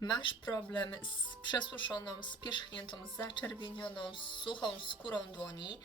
masz problem z przesuszoną, spierzchniętą, zaczerwienioną, suchą skórą dłoni,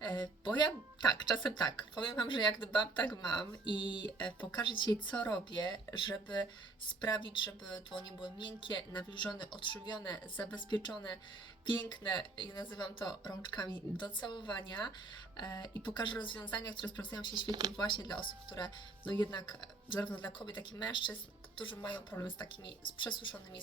e, bo ja tak, czasem tak, powiem Wam, że jak dbam, tak mam i e, pokażę Ci, co robię, żeby sprawić, żeby dłonie były miękkie, nawilżone, odżywione, zabezpieczone, piękne, ja nazywam to rączkami do całowania e, i pokażę rozwiązania, które sprawdzają się świetnie właśnie dla osób, które no jednak zarówno dla kobiet, jak i mężczyzn, którzy mają problem z takimi z przesuszonymi,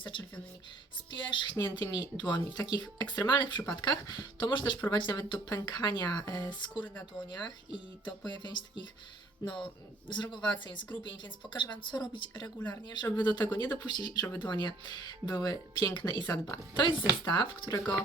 zaczerwionymi, spierzchniętymi dłońmi. W takich ekstremalnych przypadkach to może też prowadzić nawet do pękania e, skóry na dłoniach i do pojawiania się takich no, zrogowaceń, zgrubień, więc pokażę Wam, co robić regularnie, żeby do tego nie dopuścić, żeby dłonie były piękne i zadbane. To jest zestaw, którego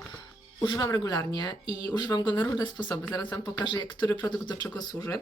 używam regularnie i używam go na różne sposoby. Zaraz Wam pokażę, jak który produkt do czego służy.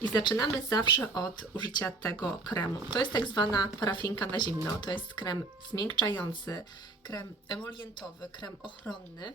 I zaczynamy zawsze od użycia tego kremu. To jest tak zwana parafinka na zimno. To jest krem zmiękczający, krem emolientowy, krem ochronny.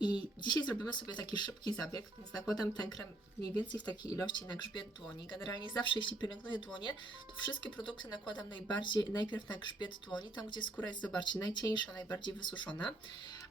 I dzisiaj zrobimy sobie taki szybki zabieg, więc nakładam ten krem mniej więcej w takiej ilości na grzbiet dłoni. Generalnie zawsze, jeśli pielęgnuję dłonie, to wszystkie produkty nakładam najbardziej, najpierw na grzbiet dłoni, tam gdzie skóra jest, zobaczcie, najcieńsza, najbardziej wysuszona.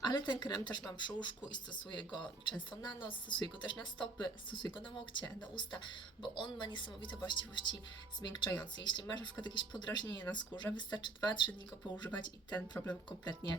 Ale ten krem też mam przy łóżku i stosuję go często na noc, stosuję go też na stopy, stosuję go na łokcie, na usta, bo on ma niesamowite właściwości zmiękczające. Jeśli masz na przykład jakieś podrażnienie na skórze, wystarczy 2-3 dni go poużywać i ten problem kompletnie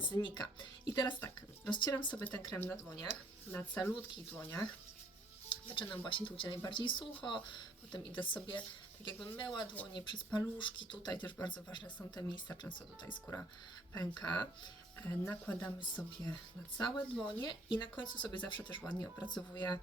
znika. I teraz tak, rozcieram sobie ten krem na dłoniach, na calutkich dłoniach. Zaczynam właśnie tu, gdzie najbardziej sucho, potem idę sobie tak jakby myła dłonie przez paluszki. Tutaj też bardzo ważne są te miejsca, często tutaj skóra pęka. E, Nakładamy sobie na całe dłonie i na końcu sobie zawsze też ładnie opracowuję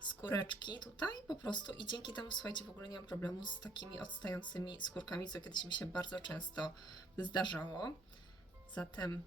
skóreczki tutaj po prostu i dzięki temu, słuchajcie, w ogóle nie mam problemu z takimi odstającymi skórkami, co kiedyś mi się bardzo często zdarzało. Zatem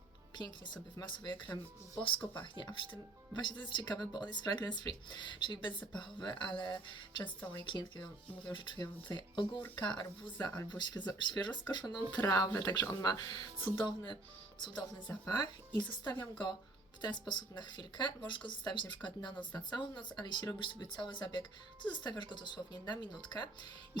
pięknie sobie wmasuję krem, bosko pachnie, a przy tym właśnie to jest ciekawe, bo on jest fragrance free, czyli bezzapachowy, ale często moje klientki mówią, że czują tutaj ogórka, arbuza albo świeżo, świeżo skoszoną trawę, także on ma cudowny, cudowny zapach i zostawiam go w ten sposób na chwilkę. Możesz go zostawić na przykład na noc, na całą noc, ale jeśli robisz sobie cały zabieg, to zostawiasz go dosłownie na minutkę i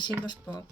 sięgasz po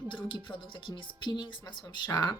drugi produkt, jakim jest peeling z masłem shea.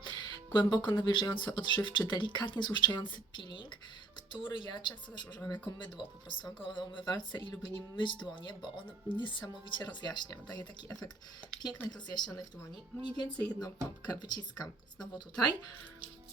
Głęboko nawilżający, odżywczy, delikatnie złuszczający peeling, który ja często też używam jako mydło. Po prostu mam go na umywalce i lubię nim myć dłonie, bo on niesamowicie rozjaśnia. Daje taki efekt pięknych, rozjaśnionych dłoni. Mniej więcej jedną pompkę wyciskam znowu tutaj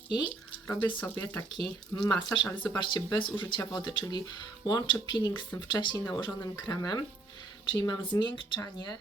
i robię sobie taki masaż, ale zobaczcie, bez użycia wody, czyli łączę peeling z tym wcześniej nałożonym kremem, czyli mam zmiękczanie,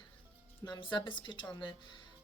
mam zabezpieczony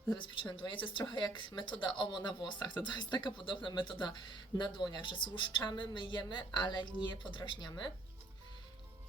zabezpieczone dłonie. To jest trochę jak metoda OMO na włosach. To, to jest taka podobna metoda na dłoniach, że złuszczamy, myjemy, ale nie podrażniamy.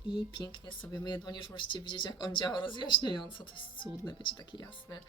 I pięknie sobie myję dłonie, już możecie widzieć, jak on działa rozjaśniająco. To jest cudne, wiecie, takie jasne,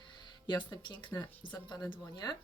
jasne, piękne, zadbane dłonie.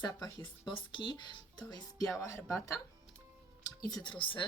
Zapach jest boski. To jest biała herbata i cytrusy.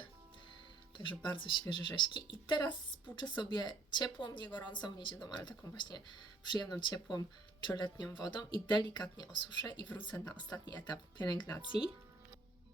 Także bardzo świeże rzeźki. I teraz spłuczę sobie ciepłą, nie gorącą, nie zimną, ale taką właśnie przyjemną, ciepłą czy letnią wodą i delikatnie osuszę i wrócę na ostatni etap pielęgnacji.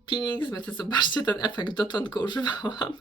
Peeling z myty, zobaczcie ten efekt, dotąd go używałam.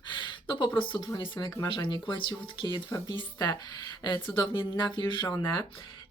No po prostu dłonie są jak marzenie, gładziutkie, jedwabiste, e, cudownie nawilżone.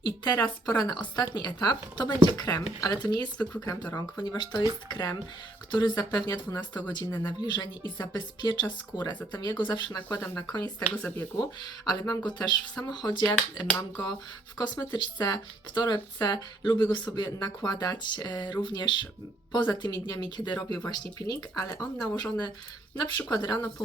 I teraz pora na ostatni etap. To będzie krem, ale to nie jest zwykły krem do rąk, ponieważ to jest krem, który zapewnia 12-godzinne nawilżenie i zabezpiecza skórę. Zatem ja go zawsze nakładam na koniec tego zabiegu, ale mam go też w samochodzie, mam go w kosmetyczce, w torebce. Lubię go sobie nakładać e, również poza tymi dniami, kiedy robię właśnie peeling, ale on nałożony na przykład rano po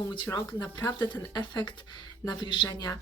umyciu rąk naprawdę ten efekt nawilżenia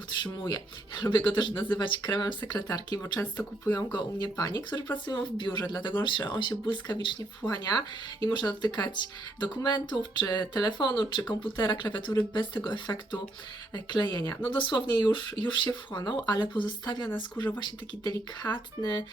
utrzymuje. Ja lubię go też nazywać kremem sekretarki, bo często kupują go u mnie panie, które pracują w biurze, dlatego że on się błyskawicznie wchłania i można dotykać dokumentów, czy telefonu, czy komputera, klawiatury bez tego efektu e, klejenia. No dosłownie już, już się wchłonął, ale pozostawia na skórze właśnie taki delikatny,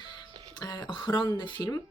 e, ochronny film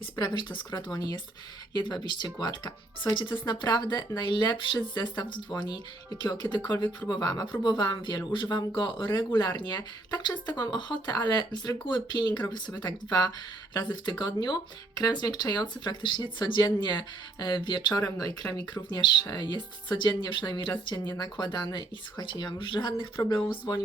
i sprawia, że ta skóra dłoni jest jedwabiście gładka. Słuchajcie, to jest naprawdę najlepszy zestaw do dłoni, jakiego kiedykolwiek próbowałam, a próbowałam wielu. Używam go regularnie. Tak często mam ochotę, ale z reguły peeling robię sobie tak dwa razy w tygodniu. Krem zmiękczający praktycznie codziennie e, wieczorem, no i kremik również e, jest codziennie, przynajmniej raz dziennie nakładany i słuchajcie, nie mam żadnych problemów z dłonią,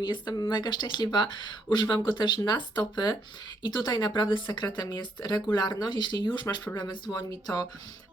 jestem mega szczęśliwa. Używam go też na stopy i tutaj naprawdę sekretem jest regularność. Jeśli już masz problemy z dłońmi, to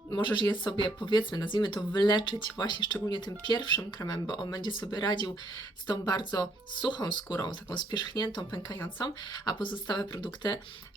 możesz je sobie, powiedzmy, nazwijmy to, wyleczyć właśnie szczególnie tym pierwszym kremem, bo on będzie sobie radził z tą bardzo suchą skórą, taką spierzchniętą, pękającą, a pozostałe produkty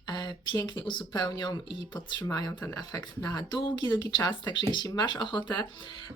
e, pięknie uzupełnią i podtrzymają ten efekt na długi, długi czas. Także jeśli masz ochotę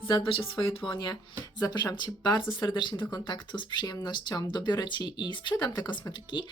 zadbać o swoje dłonie, zapraszam Cię bardzo serdecznie do kontaktu. Z przyjemnością dobiorę Ci i sprzedam te kosmetyki.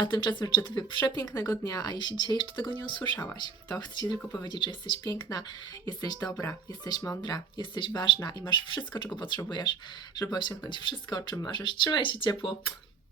A tymczasem życzę Tobie przepięknego dnia, a jeśli dzisiaj jeszcze tego nie usłyszałaś, to chcę Ci tylko powiedzieć, że jesteś piękna, jesteś dobra, jesteś mądra, jesteś ważna i masz wszystko, czego potrzebujesz, żeby osiągnąć wszystko, o czym marzysz. Trzymaj się ciepło.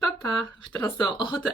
Pa, pa. Teraz mam ochotę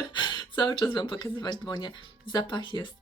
cały czas Wam pokazywać dłonie. Zapach jest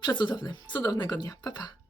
przecudowny. Cudownego dnia. Pa, pa.